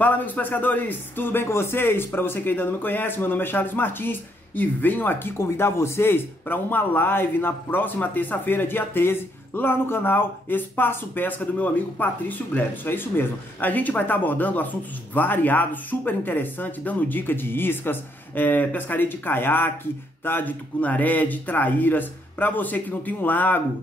Fala amigos pescadores, tudo bem com vocês? Para você que ainda não me conhece, meu nome é Charles Martins e venho aqui convidar vocês para uma live na próxima terça-feira, dia 13, lá no canal Espaço Pesca do meu amigo Patrício Glebson. É isso mesmo. A gente vai estar abordando assuntos variados, super interessantes, dando dica de iscas, é, pescaria de caiaque, tá? De tucunaré, de traíras. Para você que não tem um lago,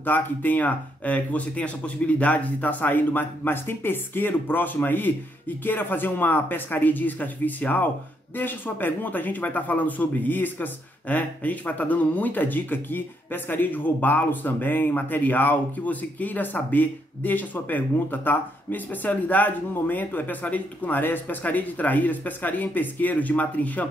tá? Que tenha, é, que você tenha essa possibilidade de estar tá saindo, mas, mas tem pesqueiro próximo aí e queira fazer uma pescaria de isca artificial, Deixa sua pergunta, a gente vai estar tá falando sobre iscas, né? a gente vai estar tá dando muita dica aqui, pescaria de robalos também, material, o que você queira saber, deixa sua pergunta, tá? Minha especialidade no momento é pescaria de tucunarés, pescaria de traíras, pescaria em pesqueiros de matrinchã,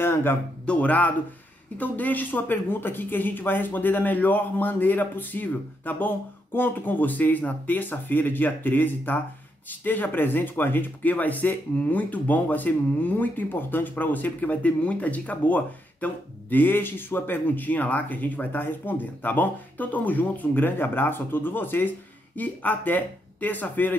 piraputanga, dourado. Então deixe sua pergunta aqui que a gente vai responder da melhor maneira possível, tá bom? Conto com vocês na terça-feira, dia 13, tá? esteja presente com a gente porque vai ser muito bom, vai ser muito importante para você porque vai ter muita dica boa. Então, deixe sua perguntinha lá que a gente vai estar tá respondendo, tá bom? Então, tamo juntos, um grande abraço a todos vocês e até terça-feira,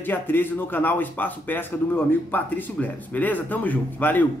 dia 13, no canal Espaço Pesca do meu amigo Patrício Gleves, beleza? Tamo junto, valeu!